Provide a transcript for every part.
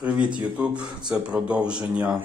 Привіт, Ютуб! Це продовження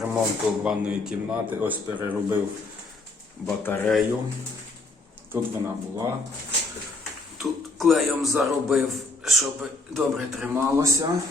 ремонту ванної кімнати. Ось переробив батарею. Тут вона була. Тут клеєм заробив, щоб добре трималося.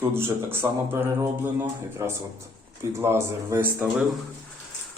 Тут вже так само перероблено. Якраз от під лазер виставив.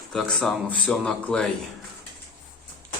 Так само все на клей.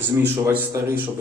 Змішувач старий, щоб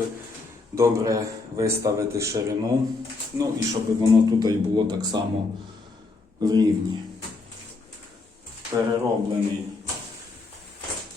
добре виставити ширину. Ну і щоб воно тут і було так само в рівні. Перероблений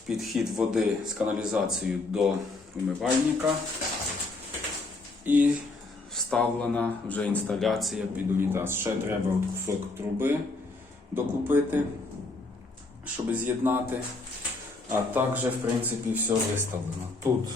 підхід води з каналізацією до умивальника. І вставлена вже інсталяція під унітаз. Ще треба кусок труби докупити, щоб з'єднати. А так же, в принципі, все виставлено. Тут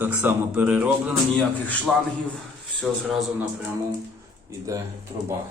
так само перероблено, ніяких шлангів, все зразу напряму йде труба.